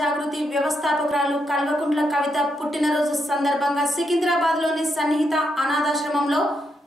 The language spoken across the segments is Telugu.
జాగృతి వ్యవస్థాపకురాలు కల్వకుంట్ల కవిత పుట్టినరోజు సందర్భంగా సికింద్రాబాద్లోని సన్నిహిత అనాథాశ్రమంలో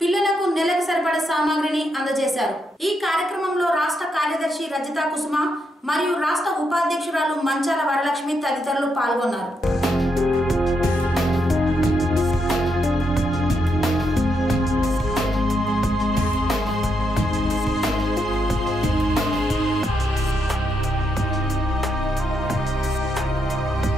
పిల్లలకు నెలకు సరిపడ సామాగ్రిని అందజేశారు. ఈ కార్యక్రమంలో రాష్ట్ర కార్యదర్శి రజిత కుసుమ మరియు రాష్ట్ర ఉపాధ్యక్షురాలు మంచాల వరలక్ష్మి తదితరులు పాల్గొన్నారు.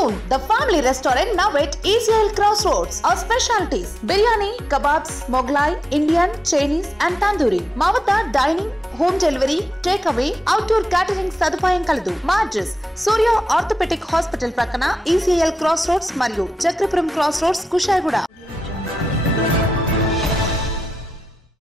Soon, the family restaurant now at ECL Crossroads. Our specialties biryani, kebabs, Moglai, Indian, Chinese, and tandoori. Mavata dining, home delivery take away outdoor catering సదుపాయం కలదు మా అడ్రస్ సూర్య ఆర్థోపెటిక్ హాస్పిటల్ పక్కన ఈసీఎల్ క్రాస్ రోడ్స్ మరియు చక్రపురం క్రాస్ రోడ్స్ కుషాయిగూడ